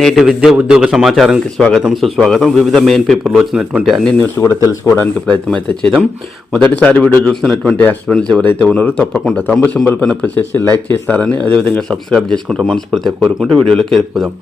నేటి విద్య ఉద్యోగ సమాచారానికి స్వాగతం సుస్వాగతం. వివిధ మెయిన్ పేపర్లో వచ్చినటువంటి అన్ని న్యూస్ కూడా తెలుసుకోవడానికి ప్రయత్నం అయితే చేద్దాం. మొదటిసారి వీడియో చూస్తున్నటువంటి ఆస్పిరెంట్స్ ఎవరైతే ఉన్నారో తప్పకుండా తమ్ము సింబల్ పైన ప్రెస్ చేసి లైక్ చేస్తారని అదేవిధంగా సబ్స్క్రైబ్ చేసుకుంటారు మనస్ఫూర్తిగా కోరుకుంటూ వీడియోలోకి వెళ్ళిపోదాం.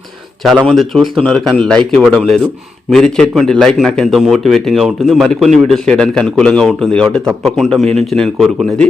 చాలామంది చూస్తున్నారు కానీ లైక్ ఇవ్వడం లేదు. మీరు ఇచ్చేటువంటి లైక్ నాకు ఎంతో మోటివేటింగ్గా ఉంటుంది. మరికొన్ని వీడియోస్ చేయడానికి అనుకూలంగా ఉంటుంది కాబట్టి తప్పకుండా మీ నుంచి నేను కోరుకునేది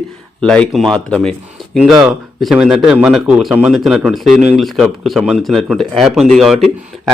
లైక్ మాత్రమే. ఇంకా విషయం ఏంటంటే మనకు సంబంధించినటువంటి శ్రీను ఇంగ్లీష్ కప్కు సంబంధించినటువంటి యాప్ ఉంది కాబట్టి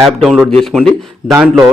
యాప్ డౌన్లోడ్ చేసుకోండి. దాంట్లో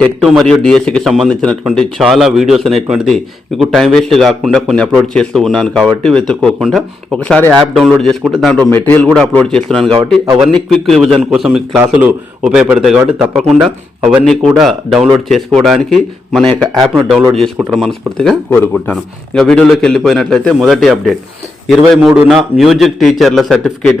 టెట్ మరియు డిఎస్సికి సంబంధించినటువంటి చాలా వీడియోస్ అనేటువంటిది మీకు టైం వేస్ట్ కాకుండా కొన్ని అప్లోడ్ చేస్తూ ఉన్నాను కాబట్టి వెతుక్కోకుండా ఒకసారి యాప్ డౌన్లోడ్ చేసుకుంటే దాంట్లో మెటీరియల్ కూడా అప్లోడ్ చేస్తున్నాను కాబట్టి అవన్నీ క్విక్ రివిజన్ కోసం మీకు క్లాసులు ఉపయోగపడతాయి కాబట్టి తప్పకుండా అవన్నీ కూడా డౌన్లోడ్ చేసుకోవడానికి మన యొక్క యాప్ను డౌన్లోడ్ చేసుకుంటారు మనస్ఫూర్తిగా కోరుకుంటాను. ఇంకా వీడియోలోకి వెళ్ళిపోయినట్లయితే మొదటి అప్డేట్. ఇరవై మూడున మ్యూజిక్ టీచర్ల సర్టిఫికేట్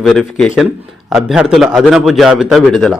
వెరిఫికేషన్ అభ్యర్థుల అదనపు జాబితా విడుదల.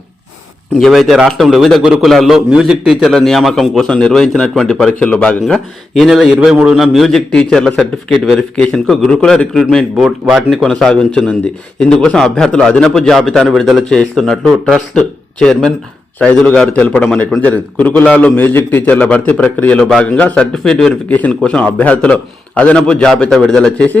ఏవైతే రాష్ట్రంలో వివిధ గురుకులాల్లో మ్యూజిక్ టీచర్ల నియామకం కోసం నిర్వహించినటువంటి పరీక్షల్లో భాగంగా ఈ నెల ఇరవై మూడున మ్యూజిక్ టీచర్ల సర్టిఫికేట్ వెరిఫికేషన్కు గురుకుల రిక్రూట్మెంట్ బోర్డు వాటిని కొనసాగించనుంది. ఇందుకోసం అభ్యర్థుల అదనపు జాబితాను విడుదల చేస్తున్నట్లు ట్రస్ట్ చైర్మన్ సైదులు గారు తెలపడం అనేటువంటి జరిగింది. గురుకులాల్లో మ్యూజిక్ టీచర్ల భర్తీ ప్రక్రియలో భాగంగా సర్టిఫికేట్ వెరిఫికేషన్ కోసం అభ్యర్థుల అదనపు జాబితా విడుదల చేసి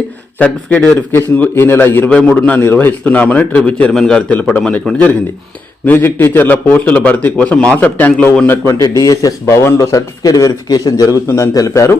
సర్టిఫికేట్ వెరిఫికేషన్ ఈ నెల ఇరవై మూడున నిర్వహిస్తున్నామని ట్రిబ్యూ చైర్మన్ గారు తెలపడం అనేటువంటి జరిగింది. మ్యూజిక్ టీచర్ల పోస్టుల భర్తీ కోసం మాసప్ ట్యాంక్లో ఉన్నటువంటి డిఎస్ఎస్ భవన్లో సర్టిఫికేట్ వెరిఫికేషన్ జరుగుతుందని తెలిపారు.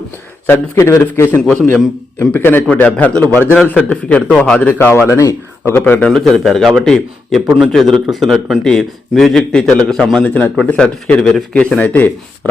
సర్టిఫికేట్ వెరిఫికేషన్ కోసం ఎం ఎంపికైనటువంటి అభ్యర్థులు ఒరిజినల్ సర్టిఫికేట్తో హాజరు కావాలని ఒక ప్రకటనలో తెలిపారు కాబట్టి ఎప్పటి నుంచో ఎదురు చూస్తున్నటువంటి మ్యూజిక్ టీచర్లకు సంబంధించినటువంటి సర్టిఫికేట్ వెరిఫికేషన్ అయితే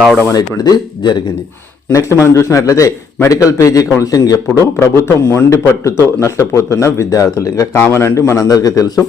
రావడం అనేటువంటిది జరిగింది. నెక్స్ట్ మనం చూసినట్లయితే మెడికల్ పేజీ కౌన్సిలింగ్ ఎప్పుడు ప్రభుత్వం మొండి పట్టుతో నష్టపోతున్న విద్యార్థులు. ఇంకా కామన్ అండి మనందరికీ తెలుసు.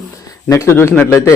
నెక్స్ట్ చూసినట్లయితే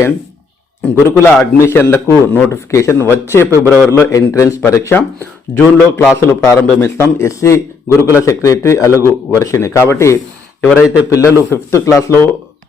గురుకుల అడ్మిషన్లకు నోటిఫికేషన్. వచ్చే ఫిబ్రవరిలో ఎంట్రన్స్ పరీక్ష. జూన్లో క్లాసులు ప్రారంభమిస్తాం. ఎస్సీ గురుకుల సెక్రటరీ అలుగు వర్షిని కాబట్టి ఎవరైతే పిల్లలు ఫిఫ్త్ క్లాస్లో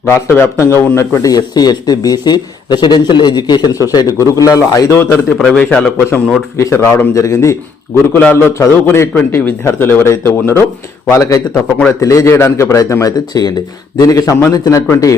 రాష్ట్ర వ్యాప్తంగా ఉన్నటువంటి SC ST BC residential education society గురుకులాల్లో ఐదవ తరగతి ప్రవేశాల కోసం నోటిఫికేషన్ రావడం జరిగింది. గురుకులాల్లో చదువుకునేటువంటి విద్యార్థులు ఎవరైతే ఉన్నారో వాళ్ళకైతే తప్పకుండా తెలియజేయడానికి ప్రయత్నం అయితే చేయండి. దీనికి సంబంధించినటువంటి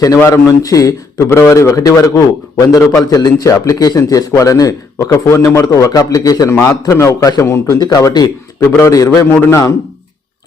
శనివారం నుంచి ఫిబ్రవరి ఒకటి వరకు వంద రూపాయలు చెల్లించి అప్లికేషన్ చేసుకోవాలని ఒక ఫోన్ నెంబర్తో ఒక అప్లికేషన్ మాత్రమే అవకాశం ఉంటుంది. కాబట్టి ఫిబ్రవరి ఇరవై మూడున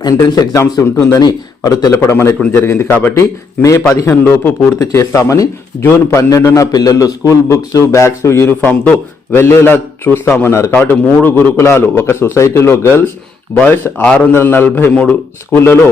ఎంట్రన్స్ ఎగ్జామ్స్ ఉంటుందని వారు తెలపడం అనేటువంటి జరిగింది కాబట్టి మే పదిహేను లోపు పూర్తి చేస్తామని జూన్ పన్నెండున పిల్లలు స్కూల్ బుక్స్ బ్యాగ్స్ యూనిఫామ్తో వెళ్ళేలా చూస్తామన్నారు. కాబట్టి మూడు గురుకులాలు ఒక సొసైటీలో గర్ల్స్ బాయ్స్ ఆరు వందల నలభై మూడు స్కూళ్ళలో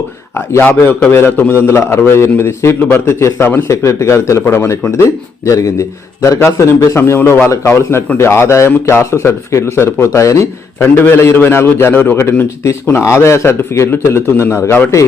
యాభై ఒక్క వేల తొమ్మిది వందల అరవై ఎనిమిది సీట్లు భర్తీ చేస్తామని సెక్రటరీ గారు తెలపడం అనేటువంటిది జరిగింది. దరఖాస్తు నింపే సమయంలో వాళ్ళకి కావాల్సినటువంటి ఆదాయం క్యాస్ట్ సర్టిఫికేట్లు సరిపోతాయని రెండు వేల ఇరవై నాలుగు జనవరి ఒకటి నుంచి తీసుకున్న ఆదాయ సర్టిఫికేట్లు చెల్లుతుందన్నారు. కాబట్టి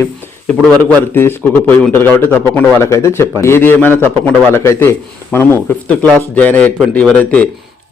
ఇప్పుడు వరకు వారు తీసుకోకపోయి ఉంటారు కాబట్టి తప్పకుండా వాళ్ళకైతే చెప్పండి. ఏది ఏమైనా తప్పకుండా వాళ్ళకైతే మనము ఫిఫ్త్ క్లాస్ జాయిన్ అయ్యేటువంటి ఎవరైతే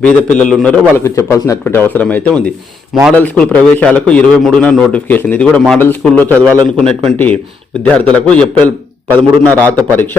బీద పిల్లలు ఉన్నారో వాళ్ళకి చెప్పాల్సినటువంటి అవసరం అయితే ఉంది. మోడల్ స్కూల్ ప్రవేశాలకు ఇరవై మూడున నోటిఫికేషన్. ఇది కూడా మోడల్ స్కూల్లో చదవాలనుకున్నటువంటి విద్యార్థులకు ఏప్రిల్ పదమూడున రాత పరీక్ష.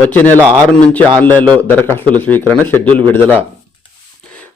వచ్చే నెల ఆరు నుంచి ఆన్లైన్లో దరఖాస్తుల స్వీకరణ షెడ్యూల్ విడుదల.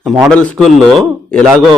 మోడల్ స్కూల్లో ఎలాగో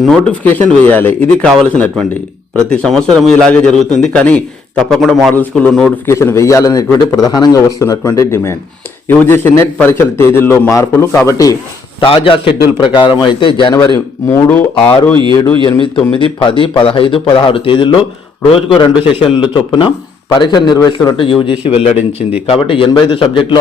నోటిఫికేషన్ వేయాలి. ఇది కావలసినటువంటి ప్రతి సంవత్సరం ఇలాగే జరుగుతుంది. కానీ తప్పకుండా మోడల్ స్కూల్లో నోటిఫికేషన్ వేయాలనేటువంటి ప్రధానంగా వస్తున్నటువంటి డిమాండ్. యూజీసీ నెట్ పరీక్షల తేదీల్లో మార్పులు. కాబట్టి తాజా షెడ్యూల్ ప్రకారం అయితే జనవరి మూడు ఆరు ఏడు ఎనిమిది తొమ్మిది పది పదహైదు పదహారు తేదీల్లో రోజుకు రెండు సెషన్లు చొప్పున పరీక్షలు నిర్వహిస్తున్నట్టు యూజీసీ వెల్లడించింది. కాబట్టి ఎనభై ఐదు సబ్జెక్టులో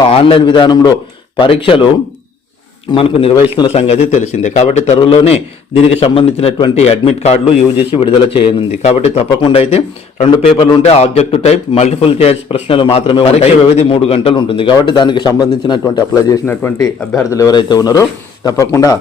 ఆన్లైన్ విధానంలో పరీక్షలు మనకు నిర్వహిస్తున్న సంగతి తెలిసిందే. కాబట్టి త్వరలోనే దీనికి సంబంధించినటువంటి అడ్మిట్ కార్డులు యూజ్ చేసి విడుదల చేయనుంది. కాబట్టి తప్పకుండా అయితే రెండు పేపర్లు ఉంటే ఆబ్జెక్టు టైప్ మల్టిపుల్ చాయిస్ ప్రశ్నలు మాత్రమే పరీక్ష వ్యవధి మూడు గంటలు ఉంటుంది. కాబట్టి దానికి సంబంధించినటువంటి అప్లై చేసినటువంటి అభ్యర్థులు ఎవరైతే ఉన్నారో తప్పకుండా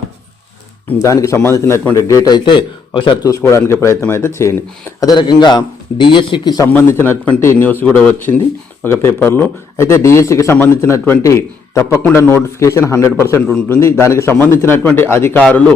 దానికి సంబంధించినటువంటి డేట్ అయితే ఒకసారి చూసుకోవడానికి ప్రయత్నం అయితే చేయండి. అదే రకంగా డిఎస్సికి సంబంధించినటువంటి న్యూస్ కూడా వచ్చింది ఒక పేపర్లో. అయితే డిఎస్సికి సంబంధించినటువంటి తప్పకుండా నోటిఫికేషన్ హండ్రెడ్ పర్సెంట్ ఉంటుంది. దానికి సంబంధించినటువంటి అధికారులు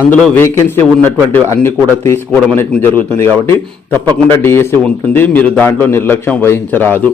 అందులో వేకెన్సీ ఉన్నటువంటి అన్ని కూడా తీసుకోవడం అనేది జరుగుతుంది కాబట్టి తప్పకుండా డిఎస్సి ఉంటుంది. మీరు దాంట్లో నిర్లక్ష్యం వహించరాదు.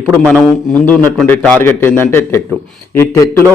ఇప్పుడు మనం ముందు ఉన్నటువంటి టార్గెట్ ఏంటంటే టెట్ ఈ టెట్లో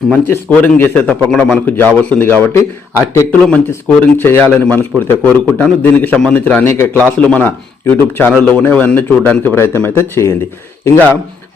మంచి స్కోరింగ్ చేస్తే తప్పకుండా మనకు జాబ్ వస్తుంది కాబట్టి ఆ టెట్లో మంచి స్కోరింగ్ చేయాలని మనస్ఫూర్తిగా కోరుకుంటాను. దీనికి సంబంధించిన అనేక క్లాసులు మన యూట్యూబ్ ఛానల్లో ఉన్నాయి. అవన్నీ చూడడానికి ప్రయత్నం అయితే చేయండి. ఇంకా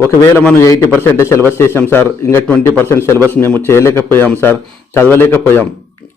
ఒకవేళ మనం ఎయిటీ పర్సెంట్ సిలబస్ చేసాం సార్ ఇంకా ట్వంటీ పర్సెంట్ సిలబస్ మేము చేయలేకపోయాం సార్ చదవలేకపోయాం.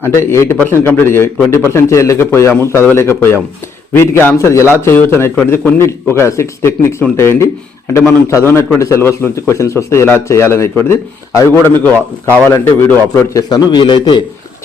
అంటే ఎయిటీ పర్సెంట్ కంప్లీట్ చేయ ట్వంటీ పర్సెంట్ చేయలేకపోయాము చదవలేకపోయాము. వీటికి ఆన్సర్ ఎలా చేయవచ్చు అనేటువంటిది కొన్ని ఒక సిక్స్ టెక్నిక్స్ ఉంటాయండి. అంటే మనం చదవనటువంటి సిలబస్ నుంచి క్వశ్చన్స్ వస్తే ఎలా చేయాలనేటువంటిది. అవి కూడా మీకు కావాలంటే వీడియో అప్లోడ్ చేస్తాను. వీలైతే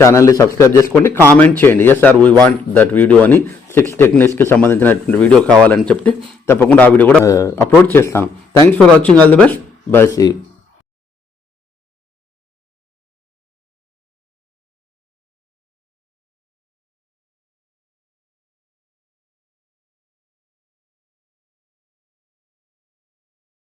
ఛానల్ని సబ్స్క్రైబ్ చేసుకోండి. కామెంట్ చేయండి. Yes sir we want that video అని సిక్స్ టెక్నిక్స్కి సంబంధించినటువంటి వీడియో కావాలని చెప్తే తప్పకుండా ఆ వీడియో కూడా అప్లోడ్ చేస్తాను. Thanks for watching all the best bye see